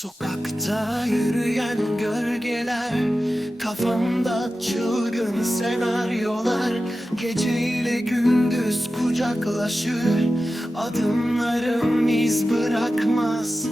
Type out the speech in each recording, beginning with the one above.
Sokakta yürüyen gölgeler Kafamda çılgın senaryolar. Gece ile gündüz kucaklaşır Adımlarım iz bırakmaz.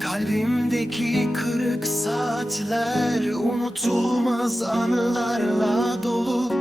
Kalbimdeki kırık saatler Unutulmaz anılarla dolu.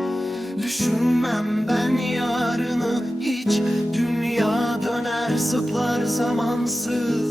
Düşünmem ben yarını hiç Dünya döner zıplar zamansız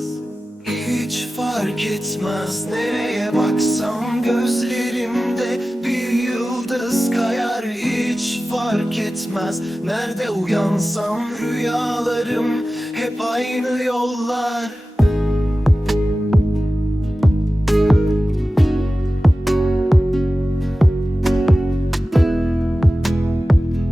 hiç fark etmez. Nereye baksam gözlerimde bir yıldız kayar hiç fark etmez. Nerede uyansam rüyalarım hep aynı yollar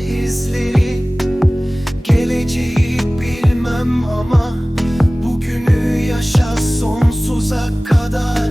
izleri Geleceği bilmem ama Bugünü yaşa sonsuza kadar.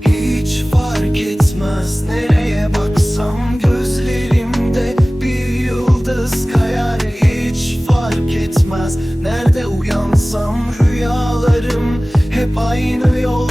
Hiç fark etmez nereye baksam gözlerimde bir yıldız kayar. Hiç fark etmez nerede uyansam rüyalarım hep aynı yollar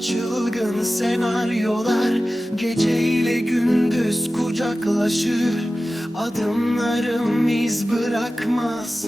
çılgın senaryolar Gece ile gündüz kucaklaşır. Adımlarım iz bırakmaz.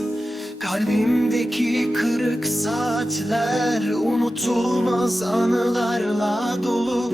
Kalbimdeki kırık saatler Unutulmaz anılarla dolu.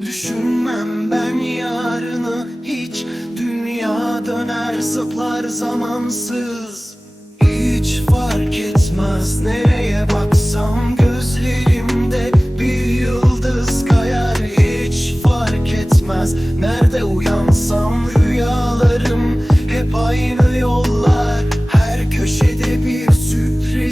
Düşünmem ben yarını hiç Dünya döner zıplar zamansız. Hiç fark etmez nereye baksam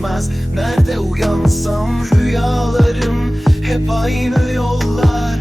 etmez Nerede uyansam rüyalarım hep aynı yollar.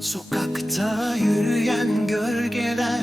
Sokakta yürüyen gölgeler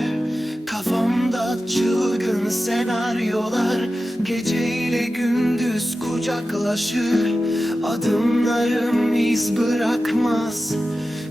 Kafamda çılgın senaryolar. Gece ile gündüz kucaklaşır. Adımlarım iz bırakmaz.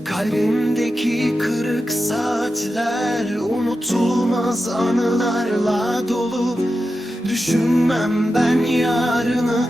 Kalbimdeki kırık saatler Unutulmaz. Anılarla dolu. Düşünmem ben yarını